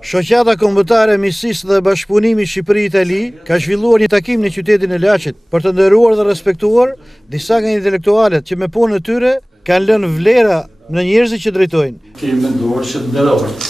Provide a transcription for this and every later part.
Shoqata Kombëtare e Miqësisë dhe Bashkëpunimit Shqipëri-Itali ka zhvilluar një takim në qytetin e Laçit për të nderuar dhe respektuar disa nga intelektualët që me punën e tyre kanë lënë vlera në njerëzit që drejtojnë. Kemi menduar që të nderohet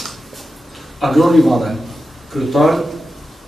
Agron Ivane, kryetar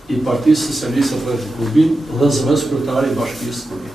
i Partisë Socialiste të Rrethit Kurbin dhe zëvendëskryetar i Bashkisë Kurbin,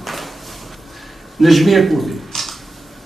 Nexhmije Kurti,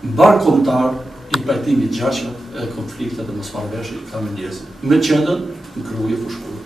Mbarë kombëtar i pajtimit gjaqet e konfliktet e mosmarrëveshjet i kanë me njerëzit, me qendër në Krujë e Fushë-Krujë.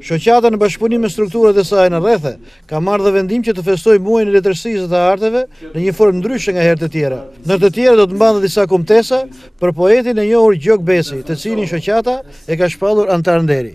Shoqata në bashkëpunim me strukturat e saj në rrethe, ka marrë dhe vendim që të festojë muajin e letërsisë e të arteve në një formë ndryshe nga herët e tjera. Ndër të tjera do të mbahen dhe disa kumtesa për poetin e njohur Gjok Beci, të cilin shoqata e ka shpallur Anëtar Nderi.